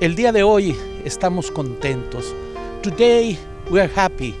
El día de hoy estamos contentos. Today we are happy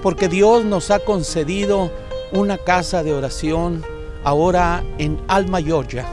porque Dios nos ha concedido una casa de oración ahora en Alma, Georgia.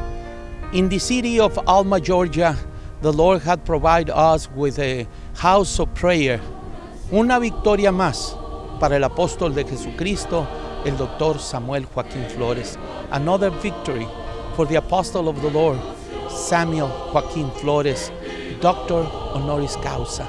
In the city of Alma, Georgia, the Lord had provided us with a house of prayer. Una victoria más para el apóstol de Jesucristo, el doctor Samuel Joaquín Flores. Another victory for the apostle of the Lord, Samuel Joaquín Flores, doctor honoris causa.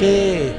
qué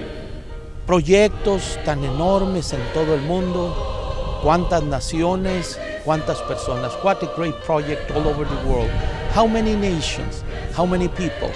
proyectos tan enormes en todo el mundo, cuántas naciones, cuántas personas. What a great project all over the world. How many nations, how many people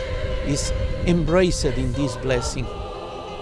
is embraced in this blessing.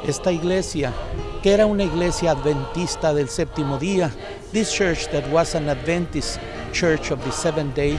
Esta iglesia, que era una iglesia adventista del séptimo día, this church that was an Adventist church of the seventh day,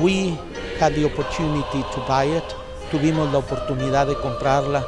we had the opportunity to buy it. Tuvimos la oportunidad de comprarla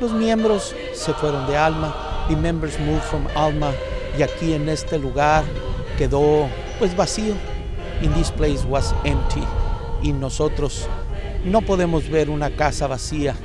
los miembros se fueron de Alma, the members moved from Alma y aquí en este lugar quedó pues vacío. In this place was empty y nosotros no podemos ver una casa vacía.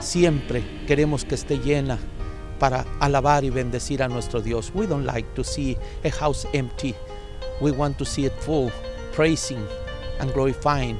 Siempre queremos que esté llena para alabar y bendecir a nuestro Dios. We don't like to see a house empty. We want to see it full, praising and glorifying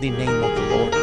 the name of the Lord.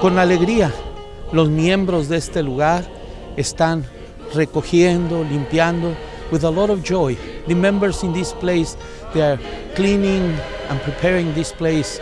Con alegría, los miembros de este lugar están recogiendo, limpiando, with a lot of joy. The members in this place, they are cleaning and preparing this place.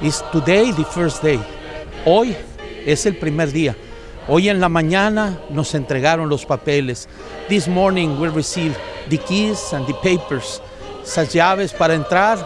Is today the first day. Hoy es el primer día. Hoy en la mañana nos entregaron los papeles. This morning we received the keys and the papers, esas llaves para entrar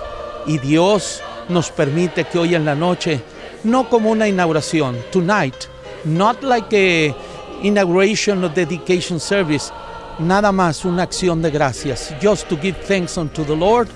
y Dios nos permite que hoy en la noche no como una inauguración, tonight, not like a inauguration or dedication service, nada más una acción de gracias, just to give thanks unto the Lord.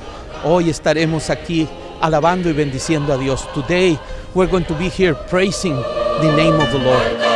Hoy estaremos aquí alabando y bendiciendo a Dios. Today we're going to be here praising the name of the Lord.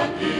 happy.